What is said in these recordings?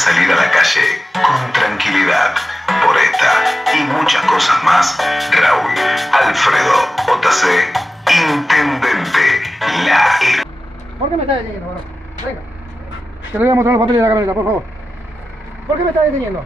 salir a la calle con tranquilidad. Por esta y muchas cosas más, Raúl Alfredo JC, Intendente La e ¿Por qué me está deteniendo, bro? Venga. Te voy a mostrar los papeles de la camioneta, por favor. ¿Por qué me está deteniendo?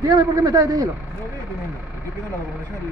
Dígame por qué me está deteniendo.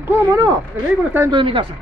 ¿Cómo no? El vehículo está dentro de mi casa.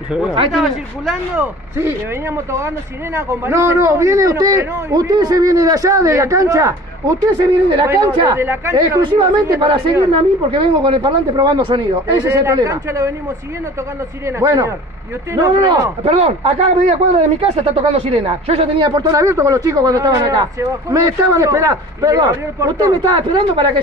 ¿Usted estaba circulando? Sí. Que veníamos tocando sirena con No, no, viene usted, y usted se viene de allá, de y la cancha. Usted se viene de la Bueno, cancha, la exclusivamente para seguirme a mí porque vengo con el parlante probando sonido. Desde Ese es el la problema. cancha lo venimos siguiendo tocando sirena, Bueno, señor. Y usted no, no, no, no, perdón, acá a media cuadra de mi casa está tocando sirena. Yo ya tenía el portón abierto con los chicos cuando No, estaban no, acá. Me estaban esperando, y perdón, usted me estaba esperando para que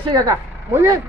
llegue acá. Muy bien.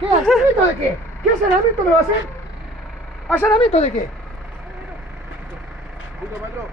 ¿Qué allanamiento de qué? ¿Qué allanamiento me va a hacer? ¿Allanamiento de qué?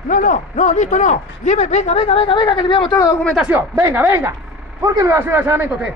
No, no, no, listo, no. Dime, venga, venga, venga, venga, que le voy a mostrar la documentación. Venga, venga. ¿Por qué me va a hacer el allanamiento usted?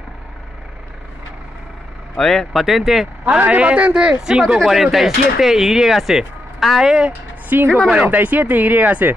A ver, patente. A ver, ¿qué patente? ¿Qué patente tiene 547 YC. AE 547 YC.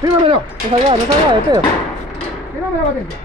Fírmamelo. No salga, no salga de pedo. Fírmame la patente.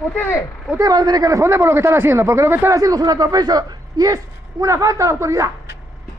Ustedes, ustedes van a tener que responder por lo que están haciendo, porque lo que están haciendo es un atropello y es una falta de autoridad.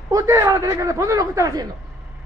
Ustedes van a tener que responder lo que están haciendo.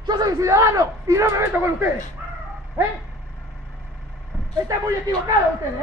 Yo soy ciudadano y no me meto con ustedes. ¿Eh? Están muy equivocados ustedes, ¿eh?